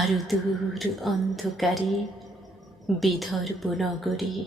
আরও দূর অন্ধকারে, বিদর্ভ নগরে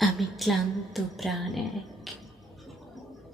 আমি ক্লান্ত প্রাণ এক।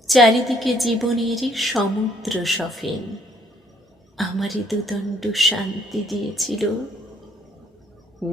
চারিদিকে জীবনের সমুদ্র সফেন আমারই দুদণ্ড শান্তি দিয়েছিল।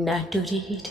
নাটুরের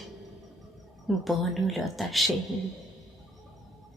বনলতা সেন,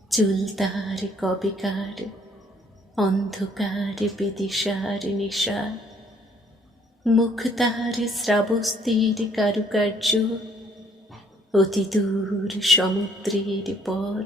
চুলতার কবিকার, অন্ধকার বিদিশার নিশা মুখ তাহার শ্রাবস্তির কারুকার্য অতি দূর সমুদ্রের পর।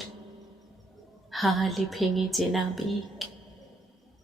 হাল ভেঙে যে নাবিক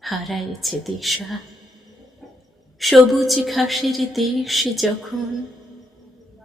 হারাইছে দিশা। সবুজ ঘাসের দেশ যখন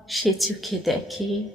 সে চোখে দেখে,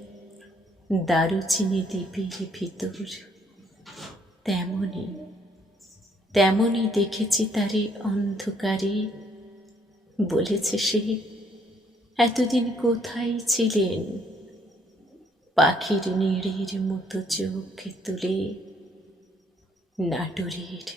দারুচিনি দ্বীপের ভিতর। তেমনি তেমনি দেখেছি তারে অন্ধকারে বলেছে সে, এতদিন কোথায় ছিলেন? পাখির নিড়ের মতো চোখ তুলে নাটুরের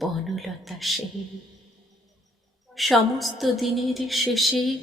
বনলতা সেন। সমস্ত দিনের শেষে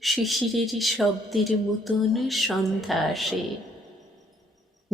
শিশিরের শব্দের মতন সন্ধ্যা আসে।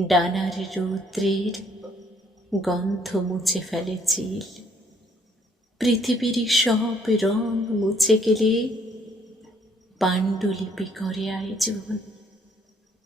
ডানার রৌদ্রের গন্ধ মুছে ফেলে চিল। পৃথিবীর সব রং মুছে গেলে পাণ্ডুলিপি করে আয়োজন।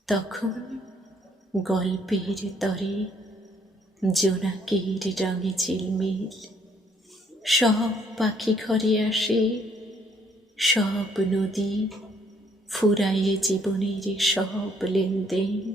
তখন গল্পের তরে জোনাকের রঙে ঝিলমিল। সব পাখি ঘরে আসে, সব নদী ফুরাইয়ে জীবনের সব লেনদেন।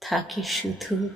থাকে শুধু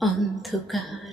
অন্ধকার।